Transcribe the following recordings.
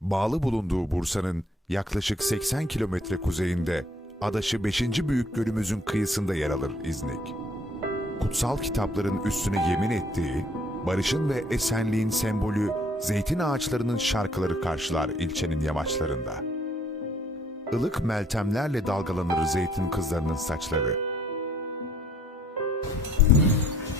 bağlı bulunduğu Bursa'nın yaklaşık 80 kilometre kuzeyinde adaşı 5. büyük gölümüzün kıyısında yer alır İznik. Kutsal kitapların üstüne yemin ettiği, barışın ve esenliğin sembolü zeytin ağaçlarının şarkıları karşılar ilçenin yamaçlarında. Ilık meltemlerle dalgalanır zeytin kızlarının saçları.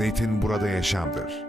Zeytin burada yaşamdır.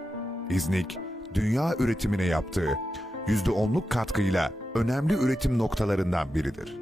İznik, dünya üretimine yaptığı %10'luk katkıyla önemli üretim noktalarından biridir.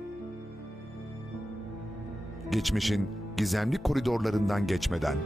Geçmişin gizemli koridorlarından geçmeden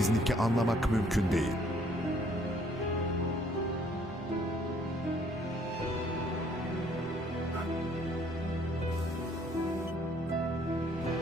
İznik'i anlamak mümkün değil.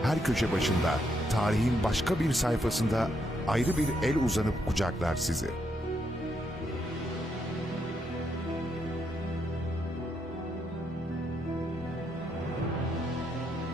Her köşe başında, tarihin başka bir sayfasında ayrı bir el uzanıp kucaklar sizi.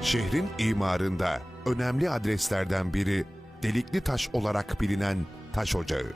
Şehrin imarında önemli adreslerden biri Delikli Taş olarak bilinen Taş Ocağı.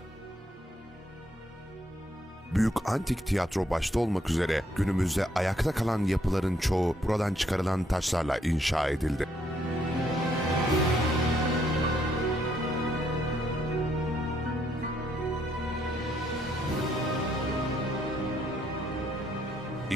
Büyük antik tiyatro başta olmak üzere günümüzde ayakta kalan yapıların çoğu buradan çıkarılan taşlarla inşa edildi.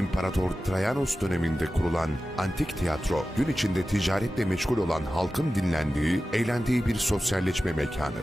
İmparator Trajanos döneminde kurulan antik tiyatro, gün içinde ticaretle meşgul olan halkın dinlendiği, eğlendiği bir sosyalleşme mekanı.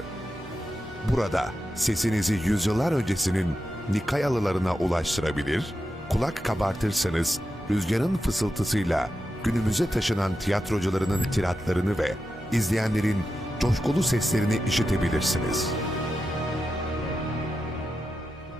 Burada sesinizi yüzyıllar öncesinin Nikayalılarına ulaştırabilir, kulak kabartırsanız rüzgarın fısıltısıyla günümüze taşınan tiyatrocularının tiratlarını ve izleyenlerin coşkulu seslerini işitebilirsiniz.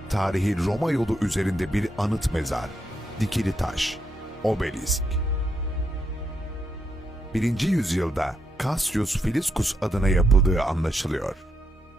Tarihi Roma yolu üzerinde bir anıt mezar, dikili taş, obelisk. 1. yüzyılda Cassius Filiscus adına yapıldığı anlaşılıyor.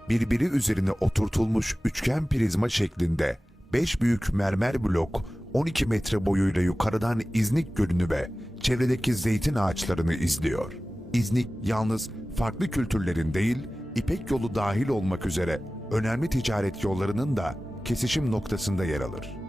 Birbiri üzerine oturtulmuş üçgen prizma şeklinde 5 büyük mermer blok 12 metre boyuyla yukarıdan İznik Gölü'nü ve çevredeki zeytin ağaçlarını izliyor. İznik yalnız farklı kültürlerin değil, İpek yolu dahil olmak üzere önemli ticaret yollarının da kesişim noktasında yer alır.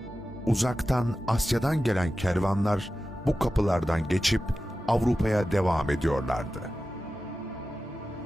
Uzaktan Asya'dan gelen kervanlar bu kapılardan geçip Avrupa'ya devam ediyorlardı.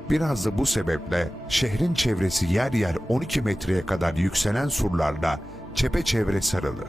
Biraz da bu sebeple şehrin çevresi yer yer 12 metreye kadar yükselen surlarla çepeçevre sarılı.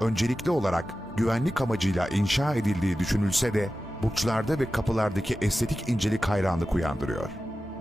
Öncelikli olarak güvenlik amacıyla inşa edildiği düşünülse de burçlarda ve kapılardaki estetik incelik hayranlık uyandırıyor.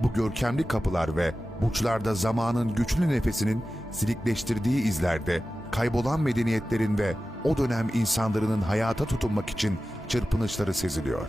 Bu görkemli kapılar ve burçlarda zamanın güçlü nefesinin silikleştirdiği izlerde kaybolan medeniyetlerin ve o dönem insanların hayata tutunmak için çırpınışları seziliyor.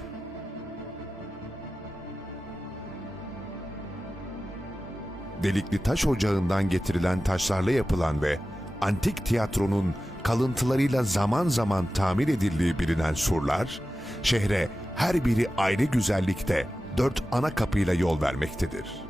Delikli taş ocağından getirilen taşlarla yapılan ve antik tiyatronun kalıntılarıyla zaman zaman tamir edildiği bilinen surlar, şehre her biri ayrı güzellikte dört ana kapıyla yol vermektedir.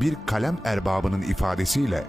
Bir kalem erbabının ifadesiyle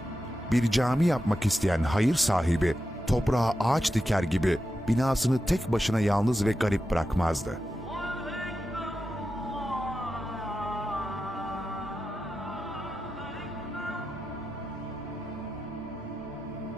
bir cami yapmak isteyen hayır sahibi toprağa ağaç diker gibi binasını tek başına yalnız ve garip bırakmazdı.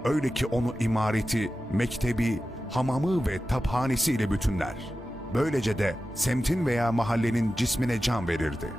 Öyle ki onu imareti, mektebi, hamamı ve taphanesi ile bütünler. Böylece de semtin veya mahallenin cismine can verirdi.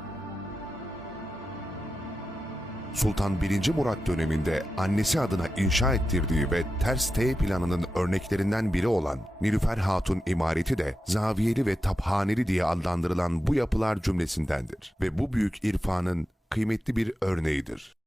Sultan 1. Murat döneminde annesi adına inşa ettirdiği ve ters T planının örneklerinden biri olan Nilüfer Hatun imareti de zaviyeli ve taphaneli diye adlandırılan bu yapılar cümlesindendir ve bu büyük irfanın kıymetli bir örneğidir.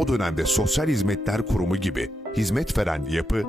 O dönemde Sosyal Hizmetler Kurumu gibi hizmet veren yapı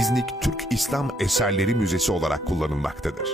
İznik Türk İslam Eserleri Müzesi olarak kullanılmaktadır.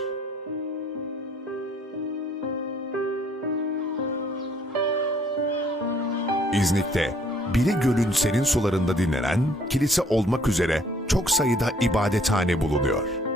İznik'te Biri Göl'ün serin sularında dinlenen kilise olmak üzere çok sayıda ibadethane bulunuyor.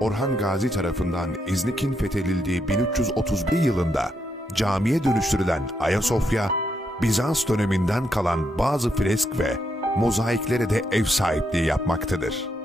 Orhan Gazi tarafından İznik'in fethedildiği 1331 yılında camiye dönüştürülen Ayasofya, Bizans döneminden kalan bazı fresk ve mozaiklere de ev sahipliği yapmaktadır.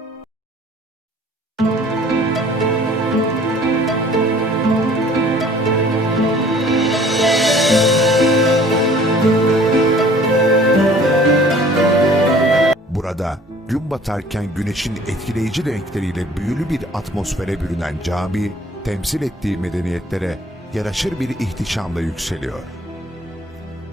Batarken güneşin etkileyici renkleriyle büyülü bir atmosfere bürünen cami, temsil ettiği medeniyetlere yaraşır bir ihtişamla yükseliyor.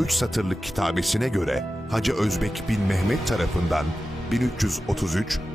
Üç satırlık kitabesine göre Hacı Özbek bin Mehmet tarafından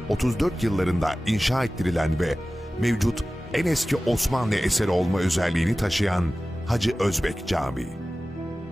1333-34 yıllarında inşa ettirilen ve mevcut en eski Osmanlı eseri olma özelliğini taşıyan Hacı Özbek Camii.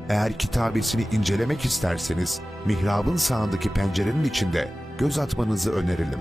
Eğer kitabesini incelemek isterseniz mihrabın sağındaki pencerenin içinde göz atmanızı öneririm.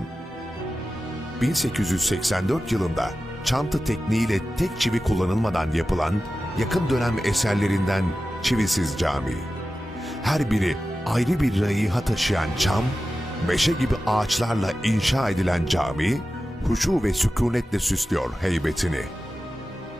1884 yılında çantı tekniğiyle tek çivi kullanılmadan yapılan yakın dönem eserlerinden Çivisiz Camii. Her biri ayrı bir raiha taşıyan çam, meşe gibi ağaçlarla inşa edilen cami, huşu ve sükunetle süslüyor heybetini.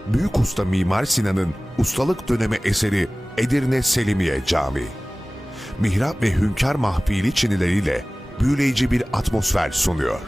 Büyük usta Mimar Sinan'ın ustalık dönemi eseri Edirne Selimiye Camii. Mihrap ve hünkâr mahfili çinileriyle büyüleyici bir atmosfer sunuyor.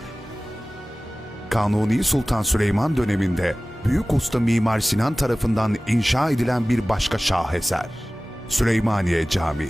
Kanuni Sultan Süleyman döneminde Büyük Usta Mimar Sinan tarafından inşa edilen bir başka şaheser. Süleymaniye Camii.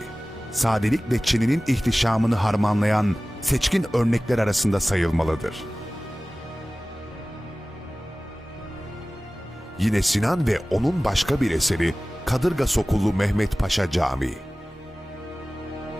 Sadelikle Çin'in ihtişamını harmanlayan seçkin örnekler arasında sayılmalıdır. Yine Sinan ve onun başka bir eseri Kadırga Sokullu Mehmet Paşa Camii.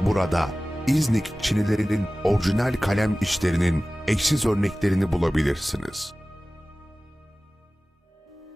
Burada İznik Çinilerinin orijinal kalem işlerinin eşsiz örneklerini bulabilirsiniz.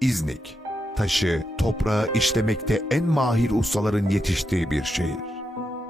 İznik, taşı, toprağı işlemekte en mahir ustaların yetiştiği bir şehir.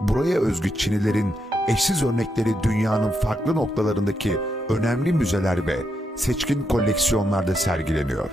Buraya özgü Çinilerin eşsiz örnekleri dünyanın farklı noktalarındaki önemli müzeler ve seçkin koleksiyonlarda sergileniyor.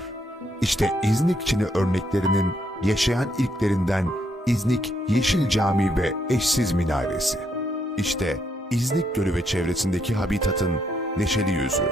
İşte İznik Çini örneklerinin yaşayan ilklerinden İznik Yeşil Camii ve eşsiz minaresi. İşte İznik Gölü ve çevresindeki habitatın neşeli yüzü.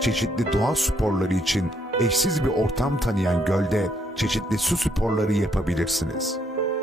Çeşitli doğa sporları için eşsiz bir ortam tanıyan gölde çeşitli su sporları yapabilirsiniz.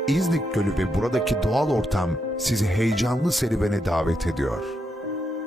İznik Gölü ve buradaki doğal ortam sizi heyecanlı serüvene davet ediyor.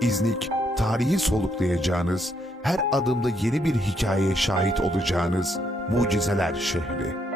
İznik, tarihi soluklayacağınız, her adımda yeni bir hikayeye şahit olacağınız mucizeler şehri.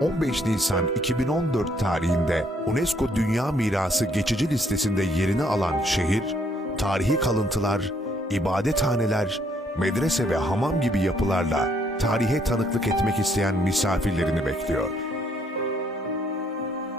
15 Nisan 2014 tarihinde UNESCO Dünya Mirası geçici listesinde yerini alan şehir, tarihi kalıntılar, ibadethaneler, medrese ve hamam gibi yapılarla tarihe tanıklık etmek isteyen misafirlerini bekliyor.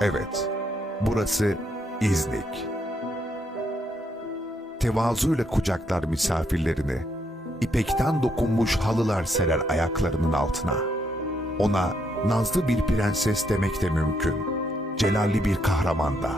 Evet, burası İznik. Tevazuyla kucaklar misafirlerini, ipekten dokunmuş halılar serer ayaklarının altına. Ona nazlı bir prenses demek de mümkün. Celalli bir kahraman da.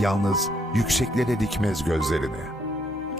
Yalnız yükseklere dikmez gözlerini.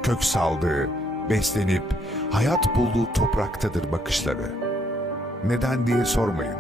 Kök saldığı, beslenip hayat bulduğu topraktadır bakışları. Neden diye sormayın.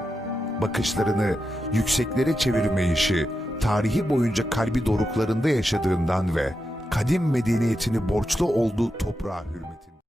Bakışlarını yükseklere çevirme işi tarihi boyunca kalbi doruklarında yaşadığından ve kadim medeniyetini borçlu olduğu toprağa hürmetinden.